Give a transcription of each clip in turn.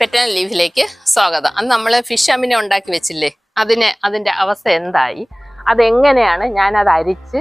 പെറ്റൻ ലീഫിലേക്ക് സ്വാഗതം. അന്ന് നമ്മൾ ഫിഷ് അമിനെ ഉണ്ടാക്കി വെച്ചില്ലേ? അതിന് അതിന്റെ അവസ്ഥ എന്തായി? അതെങ്ങനെയാണ് ഞാനത് അരിച്ച്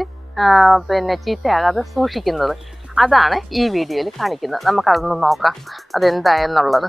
പിന്നെ ചീത്തയാകാതെ സൂക്ഷിക്കുന്നത്? അതാണ് ഈ വീഡിയോയിൽ കാണിക്കുന്നത്. നമുക്കതൊന്ന് നോക്കാം. അതെന്തായെന്നുള്ളത്.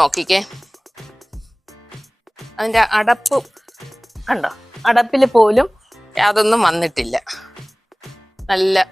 നോക്കിക്കേ. അതിന്റെ അടപ്പ് കണ്ടോ? അടപ്പിൽ പോലും യാതൊന്നും വന്നിട്ടില്ല. നല്ല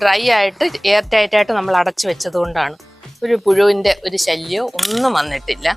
ഡ്രൈ ആയിട്ട് എയർ ടൈറ്റ് ആയിട്ട് നമ്മൾ അടച്ചു വെച്ചതുകൊണ്ടാണ്. ഒരു പുഴുവിന്റെ ഒരു ശല്യവും ഒന്നും വന്നിട്ടില്ല.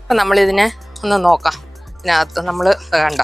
അപ്പം നമ്മളിതിനെ ഒന്ന് നോക്കാം. ഇതിനകത്ത് നമ്മൾ കണ്ട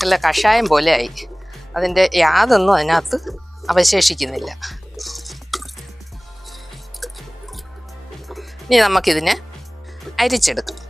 നല്ല കഷായം പോലെ ആയി. അതിന്റെ യാതൊന്നും അതിനകത്ത് അവശേഷിക്കുന്നില്ല. ഇനി നമുക്കിതിനെ അരിച്ചെടുക്കാം.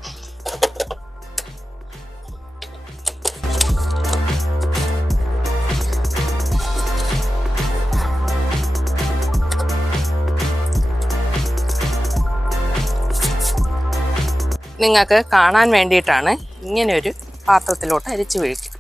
നിങ്ങൾക്ക് കാണാൻ വേണ്ടിയിട്ടാണ് ഇങ്ങനെയൊരു പാത്രത്തിലോട്ട് അരിച്ചു വീഴിക്കുക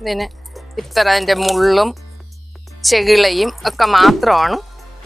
ഇതിന് ഇത്ര അതിന്റെ മുള്ളും ചെകിളയും ഒക്കെ മാത്രമാണ്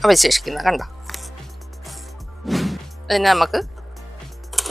അവശേഷിക്കുന്നത്. കണ്ടോ? അതിന് നമുക്ക്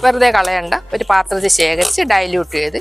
വെറുതെ കളയണ്ട. ഒരു പാത്രത്തിൽ ശേഖരിച്ച് ഡൈല്യൂട്ട് ചെയ്ത്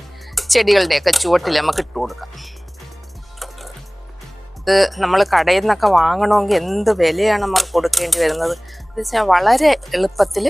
ചെടികളുടെയൊക്കെ ചുവട്ടിൽ നമുക്ക് ഇട്ട് കൊടുക്കാം. ഇത് നമ്മൾ കടയിൽ നിന്നൊക്കെ വാങ്ങണമെങ്കിൽ എന്ത് വിലയാണ് നമ്മൾ കൊടുക്കേണ്ടി വരുന്നത്? എന്ന് വെച്ചാൽ വളരെ എളുപ്പത്തിൽ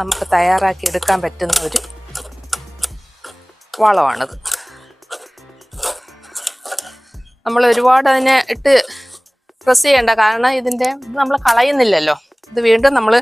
നമുക്ക് തയ്യാറാക്കി എടുക്കാൻ പറ്റുന്ന ഒരു വളമാണിത്. നമ്മൾ ഒരുപാട് അതിനെ ഇട്ട് പ്രസ് ചെയ്യേണ്ട കാരണം ഇതിന്റെ നമ്മൾ കളയുന്നില്ലല്ലോ. ഇത് വീണ്ടും നമ്മൾ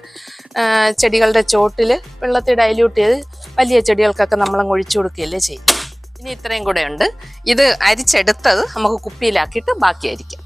ചെടികളുടെ ചോട്ടിൽ വെള്ളത്തിൽ ഡൈല്യൂട്ട് ചെയ്ത് വലിയ ചെടികൾക്കൊക്കെ നമ്മൾ അങ്ങ് ഒഴിച്ചു കൊടുക്കുകയല്ലേ ചെയ്യും. ഇനി ഇത്രയും കൂടെ ഉണ്ട്. ഇത് അരിച്ചെടുത്തത് നമുക്ക് കുപ്പിയിലാക്കിയിട്ട് ബാക്കിയായിരിക്കും.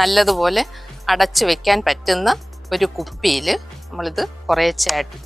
നല്ലതുപോലെ അടച്ചു വെക്കാൻ പറ്റുന്ന ഒരു കുപ്പിയിൽ നമ്മളിത് കുറേച്ചായിട്ട്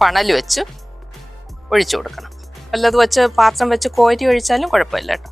പണൽ വെച്ച് ഒഴിച്ചു കൊടുക്കണം. വല്ലത് വെച്ച് പാത്രം വെച്ച് കോരി ഒഴിച്ചാലും കുഴപ്പമില്ല കേട്ടോ.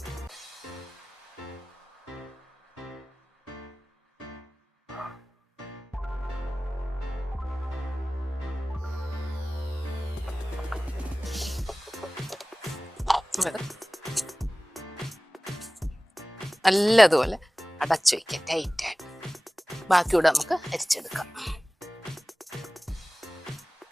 നല്ലതുപോലെ അടച്ചു വയ്ക്കുക ടൈറ്റായിട്ട് ബാക്കിയൂടെ നമുക്ക് അരിച്ചെടുക്കാം.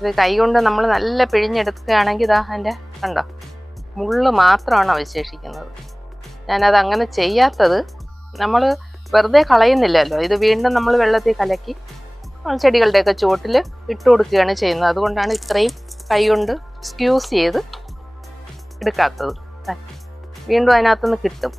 ഇത് കൈകൊണ്ട് നമ്മൾ നല്ല പിഴിഞ്ഞെടുക്കുകയാണെങ്കിൽ ഇതാ അതിന്റെ കണ്ടോ? മുള്ള് മാത്രമാണ് അവശേഷിക്കുന്നത്. ഞാനത് അങ്ങനെ ചെയ്യാത്തത് നമ്മൾ വെറുതെ കളയുന്നില്ലല്ലോ. ഇത് വീണ്ടും നമ്മൾ വെള്ളത്തിൽ കലക്കി ചെടികളുടെയൊക്കെ ചുവട്ടിൽ ഇട്ട് കൊടുക്കുകയാണ് ചെയ്യുന്നത്. അതുകൊണ്ടാണ് ഇത്രയും കൈകൊണ്ട് സ്ക്യൂസ് ചെയ്ത് എടുക്കാത്തത്. വീണ്ടും അതിനകത്തുനിന്ന് കിട്ടും.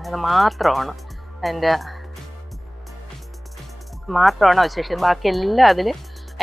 അത് മാത്രമാണ് അതിന്റെ മാത്രമാണ് അവശേഷിച്ചത് ബാക്കി എല്ലാം അതിൽ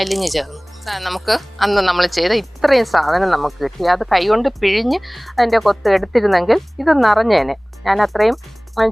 അലിഞ്ഞു ചേർന്നു. നമുക്ക് അന്ന് നമ്മൾ ചെയ്ത ഇത്രയും സാധനം നമുക്ക് കിട്ടി. അത് കൈകൊണ്ട് പിഴിഞ്ഞ് അതിന്റെ കൊത്ത് എടുത്തിരുന്നെങ്കിൽ ഇത് നിറഞ്ഞേനെ. ഞാൻ അത്രയും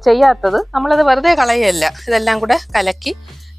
ചെയ്യാത്തത്. നമ്മളത് വെറുതെ കളയല്ല. ഇതെല്ലാം കൂടെ കലക്കി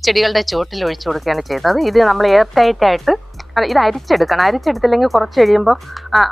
ചെടികളുടെ ചുവട്ടിൽ ഒഴിച്ചു കൊടുക്കുകയാണ് ചെയ്തത് ഇത് നമ്മൾ എയർ ടൈറ്റ് ആയിട്ട് അത് ഇത് അരിച്ചെടുക്കണം. അരിച്ചെടുത്തില്ലെങ്കിൽ കുറച്ച് കഴിയുമ്പോൾ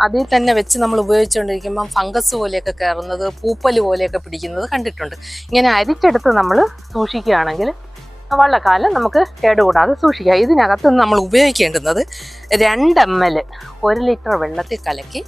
അതിൽ തന്നെ വെച്ച് നമ്മൾ ഉപയോഗിച്ചുകൊണ്ടിരിക്കുമ്പം ഫംഗസ് പോലെയൊക്കെ കയറുന്നത് പൂപ്പൽ പോലെയൊക്കെ പിടിക്കുന്നത് കണ്ടിട്ടുണ്ട്. ഇങ്ങനെ അരിച്ചെടുത്ത് നമ്മൾ സൂക്ഷിക്കുകയാണെങ്കിൽ വള്ളക്കാലം നമുക്ക് കേടുകൂടാതെ സൂക്ഷിക്കാം. ഇതിനകത്ത് നമ്മൾ ഉപയോഗിക്കേണ്ടുന്നത് രണ്ട് എം എൽ ഒരു ലിറ്റർ വെള്ളത്തിൽ കലക്കി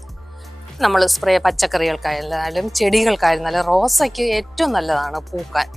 നമ്മൾ സ്പ്രേ പച്ചക്കറികൾക്കായിരുന്നാലും ചെടികൾക്കായിരുന്നാലും റോസയ്ക്ക് ഏറ്റവും നല്ലതാണ് പൂക്കാൻ.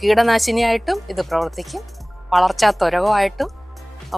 കീടനാശിനിയായിട്ടും ഇത് പ്രവർത്തിക്കും. വളർച്ചാ ത്വരകമായിട്ടും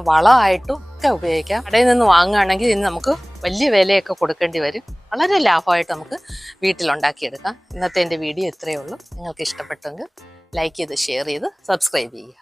വളമായിട്ടും ഒക്കെ ഉപയോഗിക്കാം. കടയിൽ നിന്ന് വാങ്ങുകയാണെങ്കിൽ ഇന്ന് നമുക്ക് വലിയ വിലയൊക്കെ കൊടുക്കേണ്ടി വരും. വളരെ ലാഭമായിട്ട് നമുക്ക് വീട്ടിലുണ്ടാക്കിയെടുക്കാം. ഇന്നത്തെ എന്റെ വീഡിയോ ഇത്രയേ ഉള്ളൂ. നിങ്ങൾക്ക് ഇഷ്ടപ്പെട്ടെങ്കിൽ ലൈക്ക് ചെയ്ത് ഷെയർ ചെയ്ത് സബ്സ്ക്രൈബ് ചെയ്യുക.